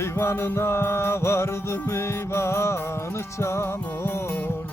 Eyvanına vardım eyvanı çamur.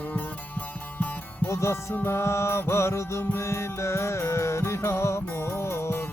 Odasına vardım eyleri hamur.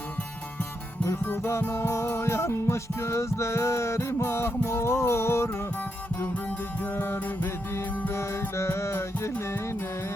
Uykudan uyanmış gözleri mahmur. Ömrümde görmedim böyle gelini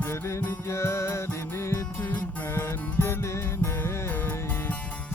Gelini gelini Türkmen gelini.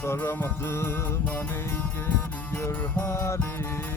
Saramadım gel halimi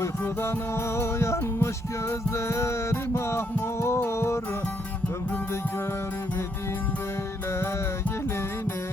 Uykudan uyanmış gözleri mahmur. Ömrümde görmedim böyle gelini.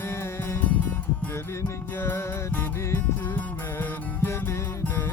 Gelini gelini Türkmen gelini.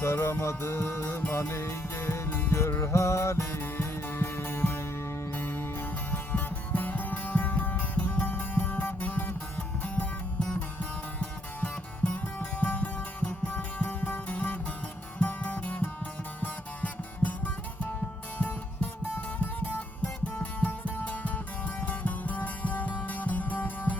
Saramadım hani gel gör halimi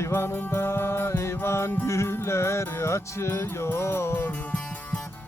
Eyvanında eyvan gülleri açıyor.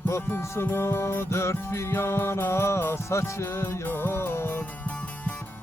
Kokusunu dört bir yana saçıyor.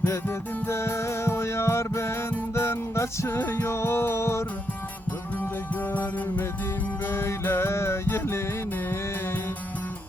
Ne dedim de o yar benden kaçıyor. Ömrümde görmedim böyle gelini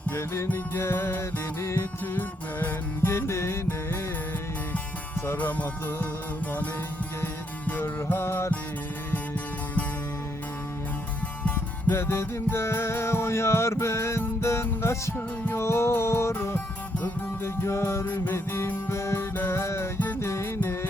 Gelini gelini Türkmen gelini. Saramadım dedim de o yar benden kaçıyor. Ömrümde görmedim böyle gelini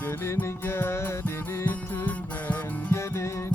Gelini gelini Türkmen gelini.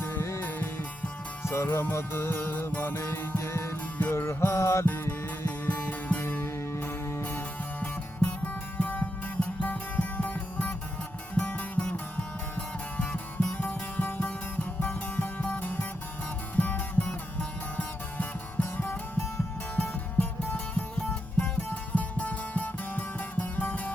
Saramadım hani gel gör halimi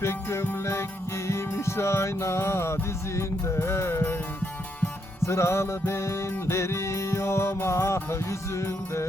İpek gömlek giymiş ayna dizinde. Sıralı benleri yoma yüzünde.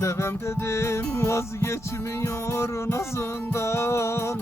Sevem dedim vazgeçmiyor nazından.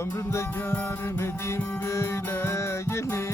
Ömrümde görmedim böyle gelini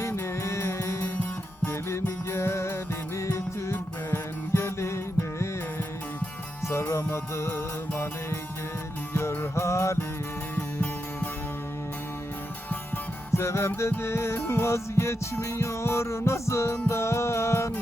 Sevem dedim vazgeçmiyor nazından.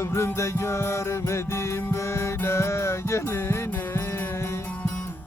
Ömrümde görmedim böyle gelini.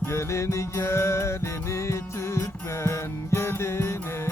Gelini gelini Türkmen gelini.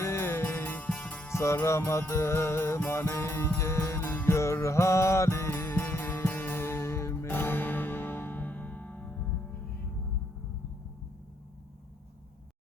Saramadım hani gel gör halimi